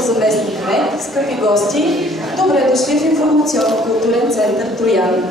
заместник кмет, скъпи гости, добре дошли в информационно-културен център Троян.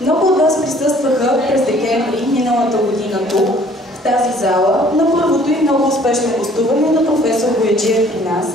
Много от вас присъстваха през декември миналата година тук, в тази зала, на първото и много успешно гостуване на професор Бояджиев при нас,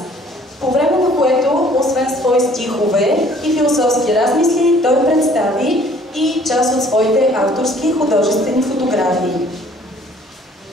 по време на което, освен свои стихове и философски размисли, той представи и част от своите авторски и художествени фотографии.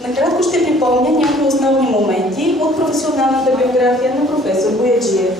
Накратко ще припомня някои основни моменти от професионалната биография на професор Бояджиев.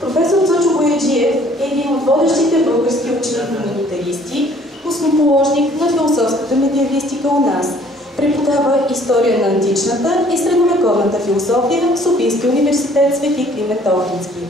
Професор Цочо Бояджиев е един от водещите български учени хуманитаристи, основоположник на философската медиалистика у нас. Преподава история на античната и средновековната философия в Софийския университет Свети Климент Охридски.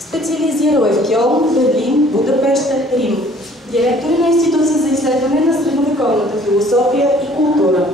Специализирал е в Кьолн, Берлин, Будапеща, Рим. Директор на Институция за изследване на средновековната философия и култура.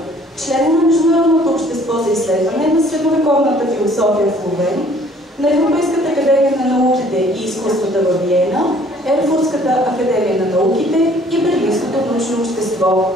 Член на Международното общество за изследване на средновековната философия в Ловен, на Европейската академия на науките и изкуствата в Виена, Ерфуртската академия на науките и Берлинското научно общество.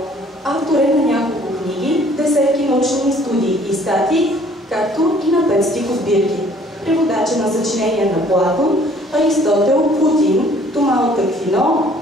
Автор е на няколко книги, десетки научни студии и статии, както и на пет стихосбирки. Преводач е на съчинения на Платон, Аристотел, Путин, Тома от Аквино,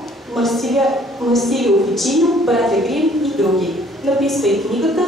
Марсилио Фичино, Братя Грим и други. Написва и книгата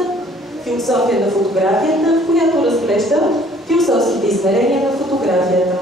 Философия на фотографията, в която разглежда философските измерения на фотографията.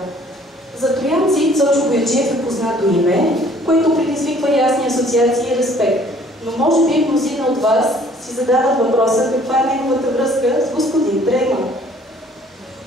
За троянци Цочо Бояджиев е познато име, което предизвиква ясни асоциации и респект. Но може би мнозина от вас си задават въпроса каква е неговата връзка с господин Дрейман.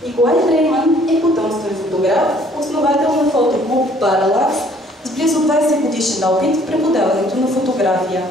Николай Дрейман е потомствен фотограф, основател на фотоклуб Паралакс с близо 20 годишен опит в преподаването на фотография.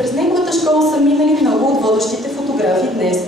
През неговата школа са минали много от водещите фотографи днес.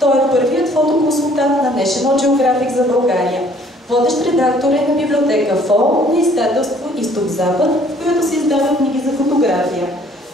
Той е първият фотоконсултант на National Geographic за България. Водещ редактор е на библиотека ФО на издателство Изток-Запад, в която се издават книги за фотография.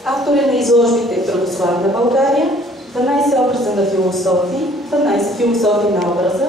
Автор е на изложбите Православна България, 12 образа на философии, 12 философии на образа,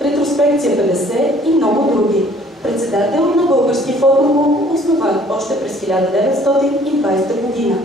Ретроспекция 50 и много други. Председател на Български фотоклуб, основан още през 1920 година.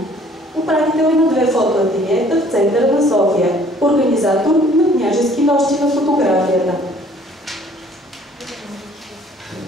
Управител на две фотоателиета в центъра на София. Организатор на княжески нощи на фотографията.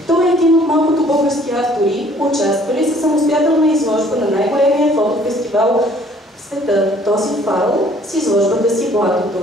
Той е един от малкото български автори, участвали със самостоятелна изложба на най-големия фотофестивал в света, този файл, с изложбата си Блатото.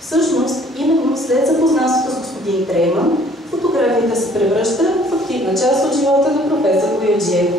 Всъщност, именно след запознанството с господин Трейман, фотографията се превръща в активна част от живота на професор Бояджиев.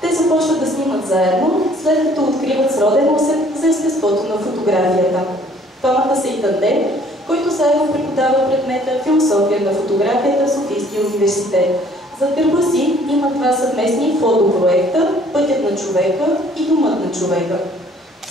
Те започват да снимат заедно, след като откриват сроден усет за естеството на фотографията. Двамата са и тандем, който заедно преподава предмета философия на фотографията в Софийския университет. За гърба си има два съвместни фотопроекта Пътят на човека и Думът на човека.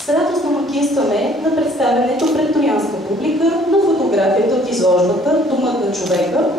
С радост домакинстваме на представянето пред троянска публика на фотографията от изложбата Думът на човека,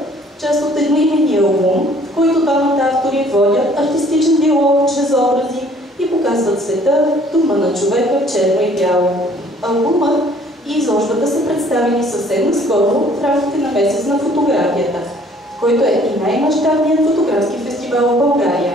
част от едноименния албум, в който двамата автори водят артистичен диалог чрез образи и показват света Дума на човека черно и бяло. Албумът и изложбата са представени съвсем скоро в рамките на месец на фотографията, който е и най-мащабният фотографски фестивал в България.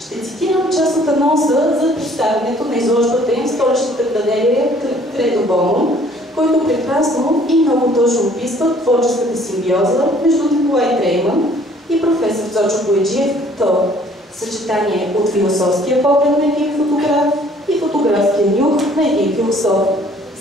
Ще цитирам част от анонса за представянето на изложбата им в столичната галерия Кредо Боно, който прекрасно и много точно описва творческата симбиоза между Николай Трейман и професор Цочо Бояджиев, то съчетание от философския поглед на един фотограф и фотографския нюх на един философ,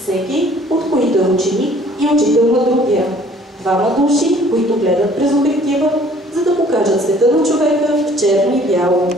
всеки от които е ученик и учител на другия. Двама души, които гледат през обектива, за да покажат света на човека в черно и бяло.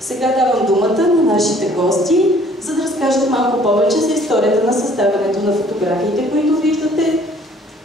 Сега давам думата на нашите гости, за да разкажат малко повече за историята на съставянето на фотографиите, които виждате,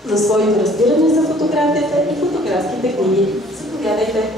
за своите разбиране за фотографията и фотографските книги. Заповядайте!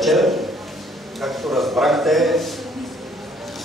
вечер. Както разбрахте,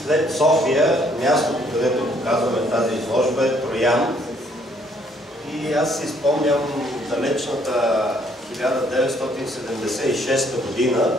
след София, мястото, където показваме тази изложба е Троян. И аз си спомням далечната 1976 година,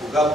когато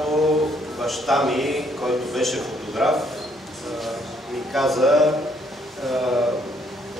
баща ми, който беше фотограф, ми каза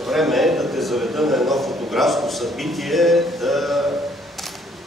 време е да те заведа на едно фотографско събитие, да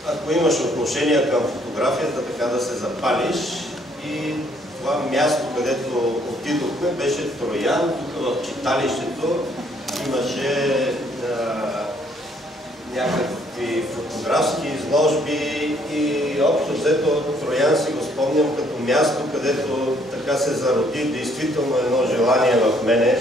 ако имаш отношение към фотографията, така да се запалиш. И това място, където отидохме, беше Троян, тук в читалището имаше а, някакви фотографски изложби и общо взето Троян си го спомням като място, където така се зароди действително едно желание в мене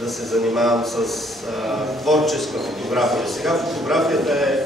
да се занимавам с а, творческа фотография. Сега фотографията е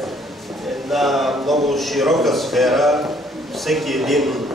една много широка сфера. Всеки един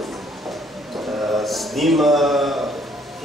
а, снима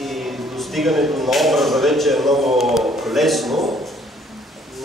и достигането на образа вече е много лесно,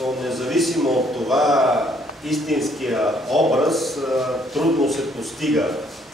но независимо от това истинския образ трудно се постига.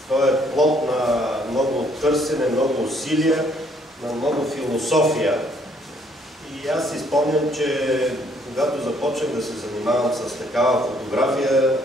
Той е плод на много търсене, много усилия, на много философия. И аз си спомням, че когато започнах да се занимавам с такава фотография,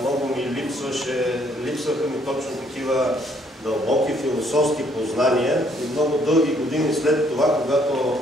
много ми липсваше, липсваха ми точно такива дълбоки философски познания и много дълги години след това, когато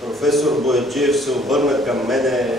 професор Бояджиев се обърна към мене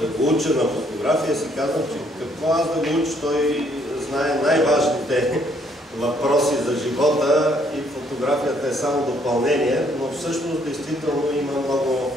да го уча на фотография, си казвам, че какво аз да го уча, той знае най-важните въпроси за живота и фотографията е само допълнение, но всъщност действително има много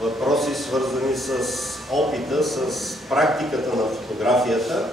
въпроси свързани с опита, с практиката на фотографията.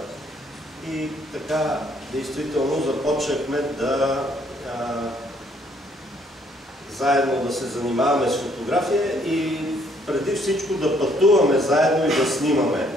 И така действително започнахме да а, заедно да се занимаваме с фотография и преди всичко да пътуваме заедно и да снимаме.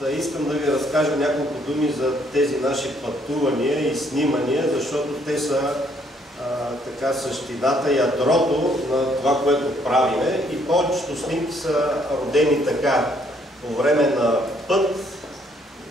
Та искам да ви разкажа няколко думи за тези наши пътувания и снимания, защото те са а, така същината, ядрото на това, което правиме. И повечето снимки са родени така, по време на път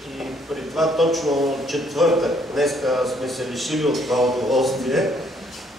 и при това точно четвъртък. Днеска сме се лишили от това удоволствие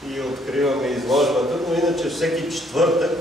и откриваме изложбата, но иначе всеки четвъртък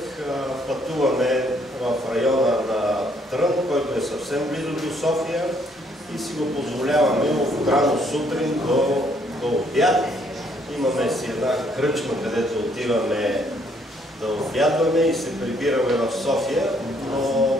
пътуваме в района на Трън, който е съвсем близо до София и си го позволяваме от рано сутрин до, до обяд. Имаме си една кръчма, където отиваме да обядваме и се прибираме в София, но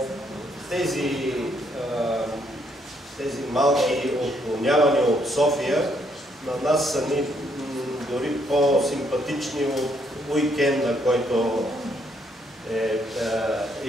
тези, тези малки отклонявания от София на нас са ни дори по-симпатични от уикенда, който е, е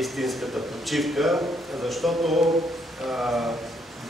истинската почивка, защото е,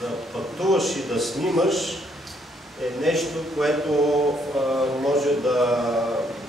да пътуваш и да снимаш е нещо, което е, може да,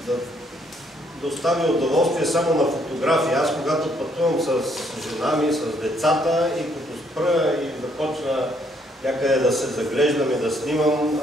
да достави удоволствие само на фотография. Аз когато пътувам с жена ми, с децата и като спра и започна някъде да се заглеждам и да снимам,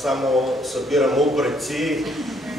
само събирам упреци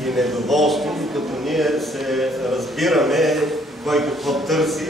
и недоволство, като ние се разбираме кой какво търси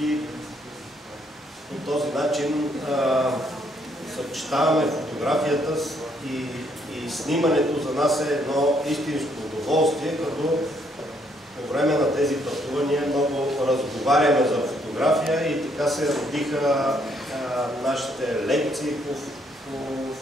и по този начин съчетаваме фотографията и, и снимането за нас е едно истинско удоволствие, като по време на тези пътувания много разговаряме за фотография и така се родиха нашите лекции по, по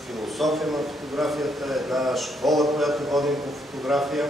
философия на фотографията, една школа, която водим по фотография.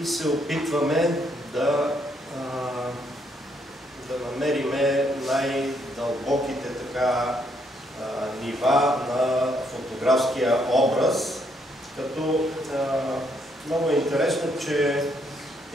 И се опитваме да, а, да намериме най-дълбоките така а, нива на фотографския образ, като а, много е интересно, че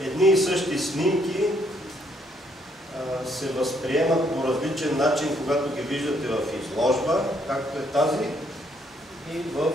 едни и същи снимки се възприемат по различен начин, когато ги виждате в изложба, както е тази, и в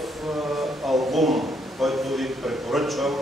албум, който ви препоръчвам.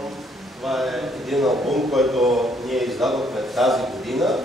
Това е един албум, който ние издадохме тази година.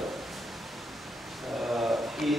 И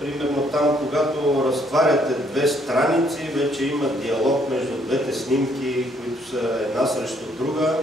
примерно там, когато разтваряте две страници, вече има диалог между двете снимки, които са една срещу друга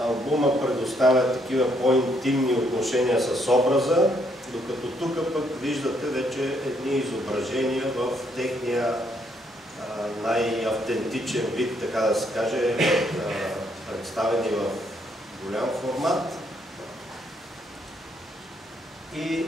албума предоставя такива по-интимни отношения с образа, докато тук пък виждате вече едни изображения в техния най-автентичен вид, така да се каже, представени в голям формат. И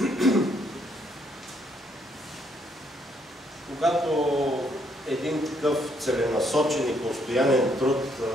когато един такъв целенасочен и постоянен труд а,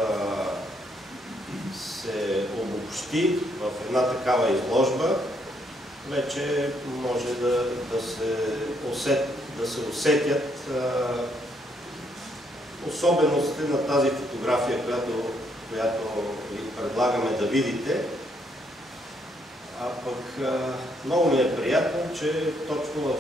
се обобщи в една такава изложба, вече може да, да, се, усет, да се усетят а, особеностите на тази фотография, която, която ви предлагаме да видите. А пък а, много ми е приятно, че точно в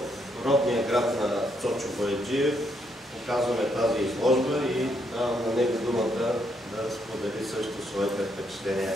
родния град на Цочо Бояджиев показваме тази изложба и давам на него думата да сподели също своите впечатления.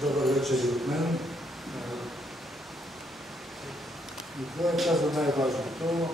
Добър вечер и от мен. Това е каза най-важното.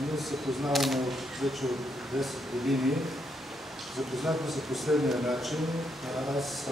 Ние се познаваме вече от 10 години. Запознахме се последния начин. Аз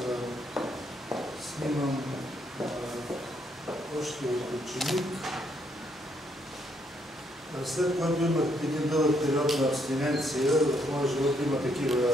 снимам още ученик. След което имах един дълъг период на абстиненция, в моя живот има такива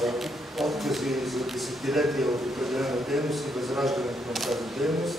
откази за десетилетия от определена дейност и възраждането на тази дейност.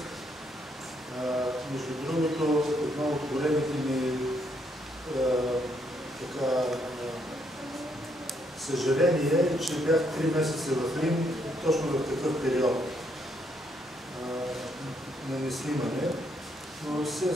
Между другото, едно от големите ми така, съжаление е, че бях три месеца в Рим, точно в такъв период на неснимане. Но сега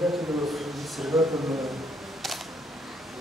бях в средата на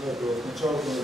в началото на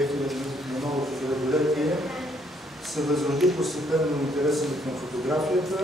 2000 на новото хилядолетие се възроди постепенно интереса ми към фотографията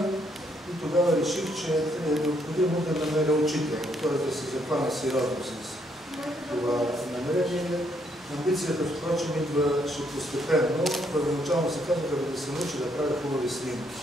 и тогава реших, че е необходимо да намеря учител, т.е. да се запана сериозно с това намерение. Амбицията, впрочем, идваше постепенно. Първоначално се казаха да се научи да правя хубави снимки.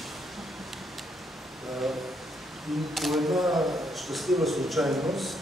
И по една щастлива случайност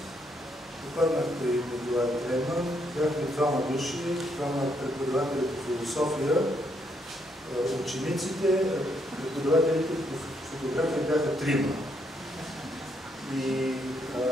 попаднах при Николай Клеман, бяхме двама души, двама преподаватели по философия, учениците, преподавателите по фотография бяха трима. И а,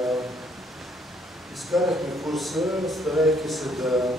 изкарахме курса, старайки се да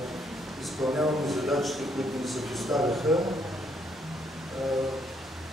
изпълняваме задачите, които ни се поставяха.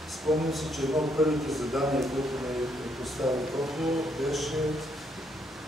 Спомням си, че едно от първите задания, които ми постави Кото, беше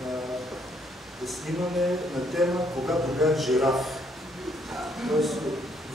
а, да снимаме на тема когато бях жираф. Тоест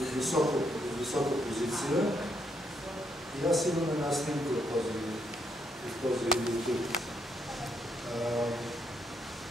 в висока, в висока позиция. И аз имам една снимка в този, в този YouTube.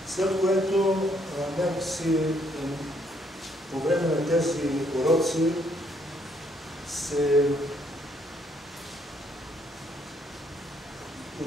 След което някакси по време на тези уроци се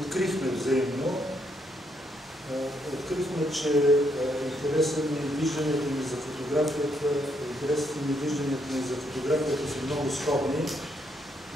открихме взаимно открихме, че интересът ми и вижданията ми за фотографията, интересът ми и вижданията ми за фотографията са много сходни.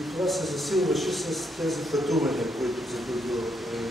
И това се засилваше с тези пътувания, които, за които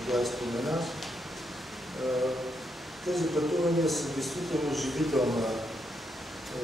това спомена. Тези пътувания са действително живителна,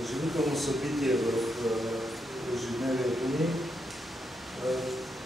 живително събитие в ежедневието ни.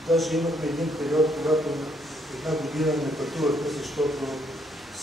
Даже имахме един период, когато една година не пътувахме, защото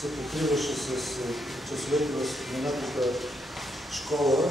се покриваше с е, часовете в споменатата школа.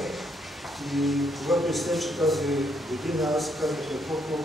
И когато изтече тази година, аз казах, колко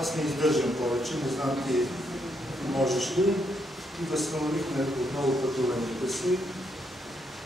аз не издържам повече, не знам ти можеш ли. И възстановихме отново пътуванията си.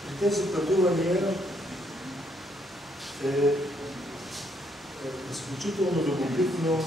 При тези пътувания е, е изключително любопитно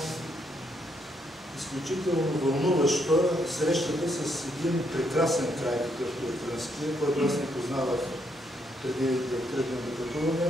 изключително вълнуващо срещата с един прекрасен край, какъвто е Трънския, който аз не познавах преди да тръгнем да пътуваме.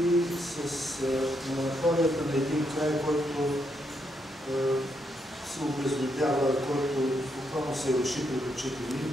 И с меланхолията на един край, който се обезлюдява, който буквално се руши пред очите ни.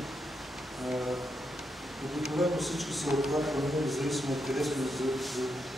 Обикновено всички се оплакваме, независимо от къде сме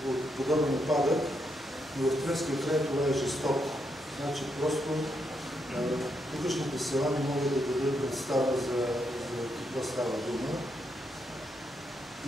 от подобен опадък, но в Трънския край това е жестоко. Просто тукашните села не могат да дадат представа за, за какво става дума.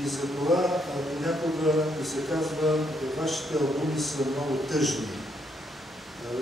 И за това понякога да се казва, вашите албуми са много тъжни.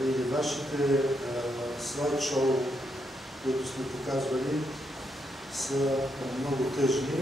Или вашите слайд-шоу, които сме показвали, са много тъжни.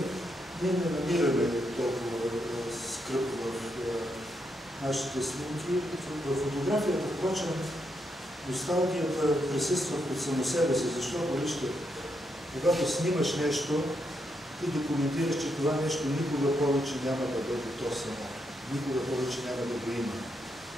Ние не намираме толкова скръп в нашите снимки. В фотографията, впрочем, носталгията присъства под само себе си, защото вижте, когато снимаш нещо, ти документираш, че това нещо никога повече няма да бъде то само. Никога повече няма да го има.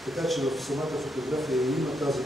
Така че в самата фотография има тази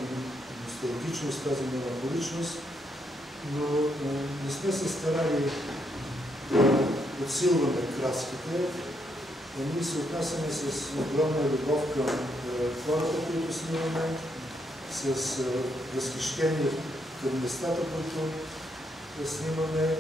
носталгичност, тази меланхоличност, но не сме се старали да подсилваме краските. Ние се отнасяме с огромна любов към хората, които снимаме, с възхищение към местата, които да снимаме.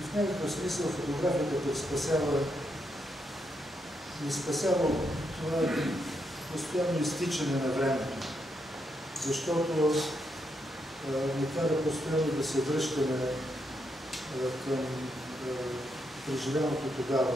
И в някакъв смисъл фотографията спасява ни спасява това постоянно изтичане на времето. Защото ни кара постоянно да се връщаме към преживяното тогава.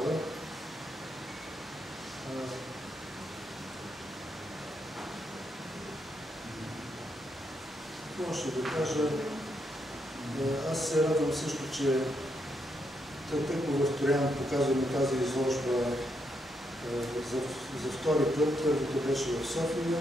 Какво ще да кажа? Аз се радвам също, че тъй като в Троян показваме тази изложба за, за втори път, първото беше в София.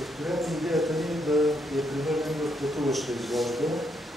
В идеята ни е да я превърнем в пътуваща изложба.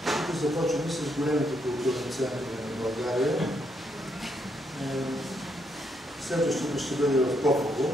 Тук започваме с големите културни центрове на България. Е, Следващото ще бъде в Попово.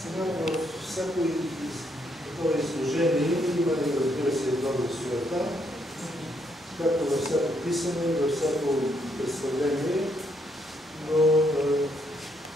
Сега в всяко из- такова изложение има, се, много суета, както във всяко писане, във всяко представление, но е,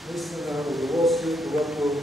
наистина удоволствие, когато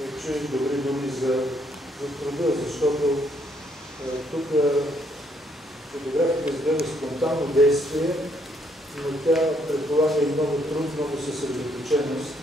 е, чуеш добри думи за, за труда, защото е, тук фотографията изглежда спонтанно действие, но тя предполага и много труд, много съсредоточеност,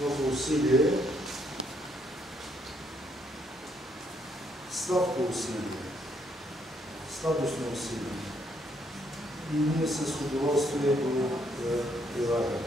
много усилие. сладко усилие, сладостно усилие. И ние с удоволствие го е, прилагаме.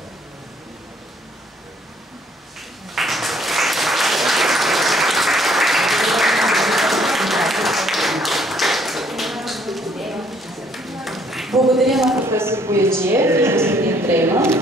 Благодаря на професор Бояджиев и господин Трейман.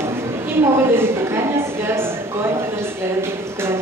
И мога да ви поканя сега спокойно да разгледате фотографията.